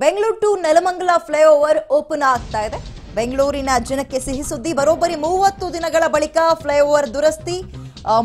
Bengaluru to Nelamangala flyover open ಆಗ್ತಾ ಇದೆ. ಬೆಂಗಳೂರಿನ ಜನಕ್ಕೆ ಸಿಹಿ ಸುದ್ದಿ ಬರೋಬ್ಬರಿ ಮೂವತ್ತು ದಿನಗಳ ಬಳಿಕ ಫ್ಲೈಓವರ್ ದುರಸ್ತಿ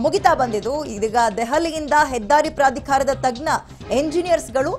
ಮುಗಿತಾ ಬಂದಿದ್ದು. ಇದೀಗ ದೆಹಲಿಯಿಂದ ಹೆದ್ದಾರಿ ಪ್ರಾಧಿಕಾರದ ತಜ್ಞ ಎಂಜಿನಿಯರ್ಸ್ಗಳು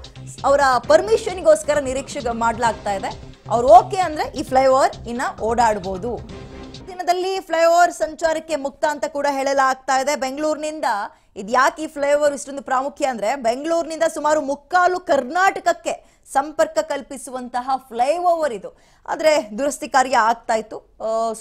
ಅವರ ಪರ್ಮಿಷನ್ಗೋಸ್ಕರ ನಿರೀಕ್ಷೆ ಮಾಡಲಾಗ್ತಾ ಇದೆ. ಅವ್ರು ಓಕೆ ಅಂದ್ರೆ ಈ ಫ್ಲೈಓವರ್ ಇನ್ನ ಓಡಾಡಬಹುದು ದಿನದಲ್ಲಿ ಫ್ಲೈಓವರ್ ಸಂಚಾರಕ್ಕೆ ಮುಕ್ತ ಅಂತ ಕೂಡ ಹೇಳಲಾಗ್ತಾ ಇದೆ. ಬೆಂಗಳೂರಿನಿಂದ ಇದ್ಯಾಕೆ ಈ ಫ್ಲೈಓವರ್ ಇಷ್ಟೊಂದು ಪ್ರಾಮುಖ್ಯ ಅಂದ್ರೆ ಬೆಂಗಳೂರಿನಿಂದ ಸುಮಾರು ಮುಕ್ಕಾಲು ಕರ್ನಾಟಕಕ್ಕೆ ಸಂಪರ್ಕ ಕಲ್ಪಿಸುವಂತಹ ಫ್ಲೈಓವರ್ ಇದು. ಆದ್ರೆ ದುರಸ್ತಿ ಕಾರ್ಯ ಆಗ್ತಾ ಇತ್ತು.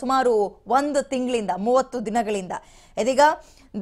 ಸುಮಾರು ಒಂದು ತಿಂಗಳಿಂದ, ಮೂವತ್ತು ದಿನಗಳಿಂದ. ಇದೀಗ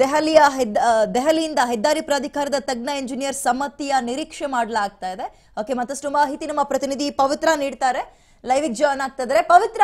ದೆಹಲಿಯ ಹೆದ್ ದೆಹಲಿಯಿಂದ ಹೆದ್ದಾರಿ ಪ್ರಾಧಿಕಾರದ ತಜ್ಞ ಇಂಜಿನಿಯರ್ ಸಮ್ಮತಿಯ ನಿರೀಕ್ಷೆ ಮಾಡಲಾಗ್ತಾ ಇದೆ. ಓಕೆ, ಮತ್ತಷ್ಟು ಮಾಹಿತಿ ನಮ್ಮ ಪ್ರತಿನಿಧಿ ಪವಿತ್ರ ನೀಡ್ತಾರೆ. ಲೈವ್ ಜಾಯ್ನ್ ಆಗ್ತಾ ಇದ್ದಾರೆ. ಪವಿತ್ರ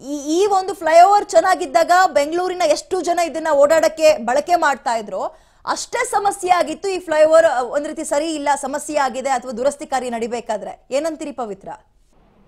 ಈ ಈ ಒಂದು ಫ್ಲೈಓವರ್ ಚೆನ್ನಾಗಿದ್ದಾಗ ಬೆಂಗಳೂರಿನ ಎಷ್ಟು ಜನ ಇದನ್ನ ಓಡಾಡಕ್ಕೆ ಬಳಕೆ ಮಾಡ್ತಾ ಇದ್ರು. ಅಷ್ಟೇ ಸಮಸ್ಯೆ ಆಗಿತ್ತು ಈ ಫ್ಲೈಓವರ್ ಒಂದ್ ರೀತಿ ಸರಿ ಇಲ್ಲ, ಸಮಸ್ಯೆ ಆಗಿದೆ ಅಥವಾ ದುರಸ್ತಿ ಕಾರ್ಯ ನಡಿಬೇಕಾದ್ರೆ. ಏನಂತೀರಿ ಪವಿತ್ರ?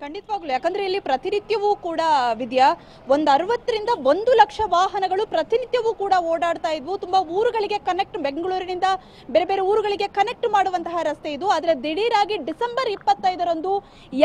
ಖಂಡಿತವಾಗ್ಲು. ಯಾಕಂದ್ರೆ ಇಲ್ಲಿ ಪ್ರತಿನಿತ್ಯವೂ ಕೂಡ ವಿದ್ಯಾ, ಒಂದ್ ಅರವತ್ತರಿಂದ ಒಂದು ಲಕ್ಷ ವಾಹನಗಳು ಪ್ರತಿನಿತ್ಯವೂ ಕೂಡ ಓಡಾಡ್ತಾ ಇದ್ವು. ತುಂಬಾ ಊರುಗಳಿಗೆ ಕನೆಕ್ಟ್ ಬೆಂಗಳೂರಿನಿಂದ ಬೇರೆ ಬೇರೆ ಊರುಗಳಿಗೆ ಕನೆಕ್ಟ್ ಮಾಡುವಂತಹ ರಸ್ತೆ ಇದು. ಆದ್ರೆ ದಿಢೀರಾಗಿ ಡಿಸೆಂಬರ್ ಇಪ್ಪತ್ತೈದರಂದು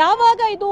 ಯಾವಾಗ ಇದು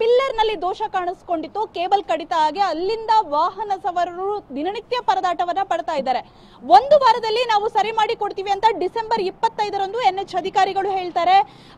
ಪಿಲ್ಲರ್ನಲ್ಲಿ ದೋಷ ಕಾಣಿಸ್ಕೊಂಡಿತ್ತು, ಕೇಬಲ್ ಕಡಿತ ಆಗಿ ಅಲ್ಲಿಂದ ವಾಹನ ಸವಾರರು ದಿನನಿತ್ಯ ಪರದಾಟವನ್ನ ಪಡ್ತಾ ಇದ್ದಾರೆ. ಒಂದು ವಾರದಲ್ಲಿ ನಾವು ಸರಿ ಮಾಡಿ ಕೊಡ್ತೀವಿ ಅಂತ ಡಿಸೆಂಬರ್ ಇಪ್ಪತ್ತೈದರಂದು ಎನ್ ಎಚ್ ಅಧಿಕಾರಿಗಳು ಹೇಳ್ತಾರೆ.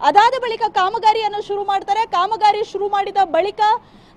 ಅದಾದ ಬಳಿಕ ಕಾಮಗಾರಿಯನ್ನು ಶುರು ಮಾಡ್ತಾರೆ. ಕಾಮಗಾರಿ ಶುರು ಮಾಡಿದ ಬಳಿಕ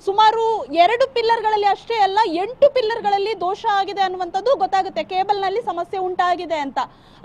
ಸುಮಾರು ಎರಡು ಪಿಲ್ಲರ್ಗಳಲ್ಲಿ ಅಷ್ಟೇ ಅಲ್ಲ, ಎಂಟು ಪಿಲ್ಲರ್ಗಳಲ್ಲಿ ದೋಷ ಆಗಿದೆ ಅನ್ನುವಂಥದ್ದು ಗೊತ್ತಾಗುತ್ತೆ. ಕೇಬಲ್ನಲ್ಲಿ ಸಮಸ್ಯೆ ಉಂಟಾಗಿದೆ ಅಂತ.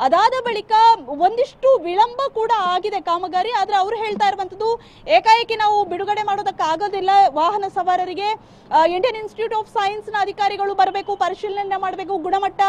ಅದಾದ ಬಳಿಕ ಒಂದಿಷ್ಟು ವಿಳಂಬ ಕೂಡ ಆಗಿದೆ ಕಾಮಗಾರಿ. ಆದ್ರೆ ಅವರು ಹೇಳ್ತಾ ಇರುವಂತದ್ದು ಏಕಾಏಕಿ ನಾವು ಬಿಡುಗಡೆ ಮಾಡೋದಕ್ಕೆ ಆಗೋದಿಲ್ಲ ವಾಹನ ಸವಾರರಿಗೆ ಇಂಡಿಯನ್ ಇನ್ಸ್ಟಿಟ್ಯೂಟ್ ಆಫ್ ಸೈನ್ಸ್ನ ಅಧಿಕಾರಿಗಳು ಬರಬೇಕು ಪರಿಶೀಲನೆ ಮಾಡಬೇಕು, ಗುಣಮಟ್ಟ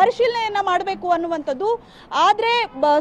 ಪರಿಶೀಲನೆಯನ್ನ ಮಾಡಬೇಕು ಅನ್ನುವಂಥದ್ದು. ಆದ್ರೆ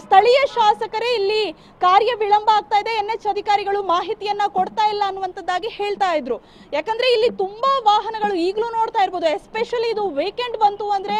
ಸ್ಥಳೀಯ ಶಾಸಕರೇ ಇಲ್ಲಿ ಕಾರ್ಯ ವಿಳಂಬ ಆಗ್ತಾ ಇದೆ. ಎನ್ ಎಚ್ ಅಧಿಕಾರಿಗಳು ಮಾಹಿತಿಯನ್ನ ಕೊಡ್ತಾ ಇಲ್ಲ ಅನ್ನುವಂಥದ್ದಾಗಿ ಹೇಳ್ತಾ ಇದ್ರು. ಯಾಕಂದ್ರೆ ಇಲ್ಲಿ ತುಂಬಾ ವಾಹನಗಳು ಈಗಲೂ ನೋಡ್ತಾ ಇರ್ಬೋದು ಎಸ್ಪೆಷಲಿ ಇದು ವೀಕೆಂಡ್ ಬಂತು ಅಂದ್ರೆ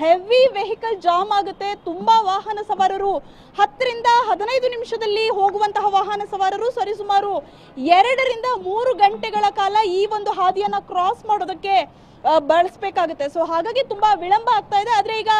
ಹೆವಿ ವೆಹಿಕಲ್ ಜಾಮ್ ಆಗುತ್ತೆ. ತುಂಬಾ ವಾಹನ ಸವಾರರು ಹತ್ತರಿಂದ ಹದಿನೈದು ನಿಮಿಷದಲ್ಲಿ ಹೋಗುವಂತಹ ವಾಹನ ಸವಾರರು ಸರಿಸುಮಾರು ಎರಡರಿಂದ ಮೂರು ಗಂಟೆಗಳ ಕಾಲ ಈ ಒಂದು ಹಾದಿಯನ್ನ ಕ್ರಾಸ್ ಮಾಡೋದಕ್ಕೆ ಬಳಸ್ಬೇಕಾಗುತ್ತೆ. ಸೊ ಹಾಗಾಗಿ ತುಂಬಾ ವಿಳಂಬ ಆಗ್ತಾ ಇದೆ. ಆದ್ರೆ ಈಗ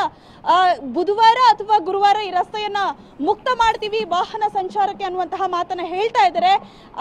ಬುಧವಾರ ಅಥವಾ ಗುರುವಾರ ಈ ರಸ್ತೆಯನ್ನ ಮುಕ್ತ ಮಾಡ್ತೀವಿ, ವಾಹನ ಸಂಚಾರಕ್ಕೆ ಅನ್ನುವಂತಹ ಮಾತನ್ನ ಹೇಳ್ತಾ ಇದ್ದಾರೆ.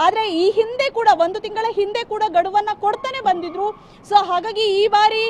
ಆದ್ರೆ ಈ ಹಿಂದೆ ಕೂಡ, ಒಂದು ತಿಂಗಳ ಹಿಂದೆ ಕೂಡ ಗಡುವನ್ನ ಕೊಡ್ತಾನೆ ಬಂದಿದ್ರು. ಸೊ ಹಾಗಾಗಿ ಈ ಬಾರಿ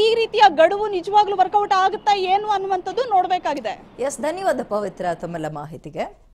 ಈ ರೀತಿಯ ಗಡುವು ನಿಜವಾಗ್ಲೂ ವರ್ಕೌಟ್ ಆಗುತ್ತಾ ಏನು ಅನ್ನುವಂಥದ್ದು ನೋಡ್ಬೇಕಾಗಿದೆ. ಎಸ್ ಧನ್ಯವಾದ ಪವಿತ್ರ ತಮ್ಮೆಲ್ಲ ಮಾಹಿತಿಗೆ.